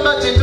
much